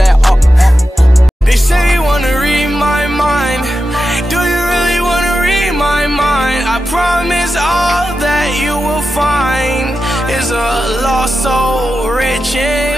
that up. They say you wanna read my mind. Do you really wanna read my mind? I promise all that you will find is a lost soul rich in.